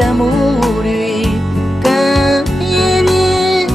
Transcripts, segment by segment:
တန်မှုတွေကံရည်ပြင်း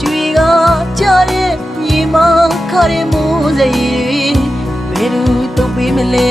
ကြွေကကြတဲ့မြေမခရမှုစိတ်ဘယ်သူတုတ်ပေးမလဲ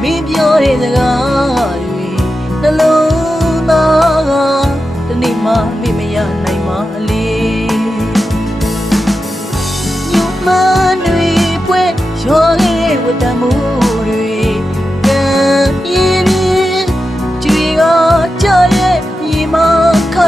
မင်းပြောတဲ့စကားတွေနှလုံးသားကတနေ့မှမေ့မရနိုင်ပါလေညမတွေပွဲရောခဲ့ဝတ္တမှုတွေ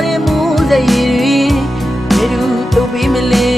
ခရမှုစိတ်တွေဘယ်သူတုတ်ပေးမလဲ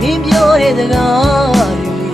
မင်းပြောတဲ့စကားတွေ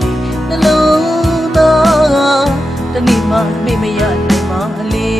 နှလုံးသားကတနေ့မှမေ့မရနိုင်ပါလေ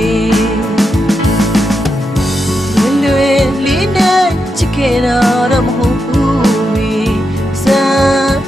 လွင်လွင်လေးနဲ့ချစ်ခဲ့တာတော့မဟုတ်ဘူးစံ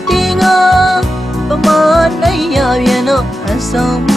တင်ကပမာနိုင်ရပြန်တော့အဆောင်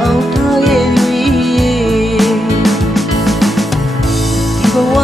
အောင်ထားရဲ့လူဒီဘဝ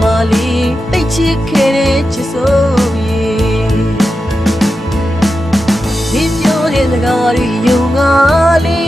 မာလီတိတ်ချစ်ခဲ့တဲ့ချစ်စိုးရဲ့ဒီပြောတဲ့စကားတွေယုံငါလေး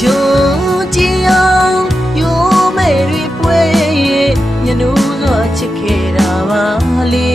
ယုံကြည်အောင်ယုံမဲ့တွေပွဲရဲ့ညနိုးစွာချစ်ခဲ့တာပါလေ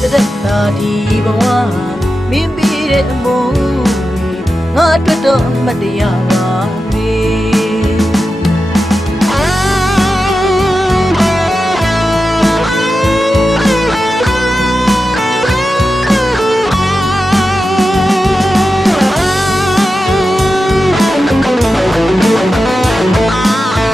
တသက်သာဒီဘဝမင်း ပြီးတဲ့အမုန်းတွေငါအတွက်တော့အမတ်တရားပါ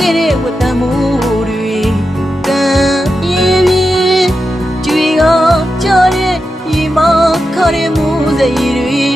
ခဲ့တဲ့ဝတ္တမှုတွေကံရည်ပြင်းကြွေကကြော်တဲ့ဒီမခရမှုစိတ်တွေ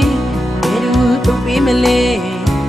ဘယ်သူတုတ်ပေးမလဲ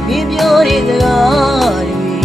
မင်းပြောတဲ့စကားတွေ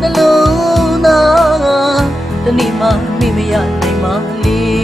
နှလုံးသားကတနေ့မှမေ့မရနိုင်ပါလေလွ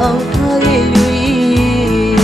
အောင်ထားရဲ့လူကြီး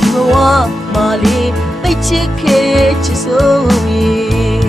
ဒီဘဝမာလေးသိချစ်ခဲ့ချစ်စိုးရဲ့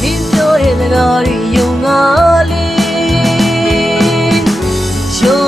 မင်းပြောတဲ့စကားတွေယုံငါလေးယုံ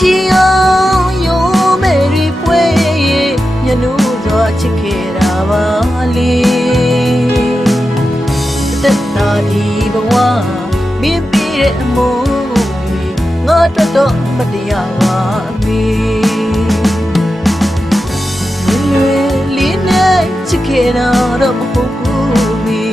ကြည်အောင်ယုံမဲ့တွေပွဲရဲ့ညနိုးစွာချစ်ခဲ့တာပါလေတက်တာဒီဘဝမင်း ပြီးတဲ့အမုန်းတွေငါတော်တော်မတရားပါမေလွယ်လေးနဲ့ချစ်ခဲ့တာတော့မဟုတ်ဘူးမီ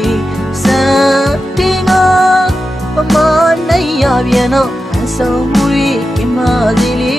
စံတင်ကပမာနိုင်ရပြန်တော့အဆောင်မှုရိကမစီလေး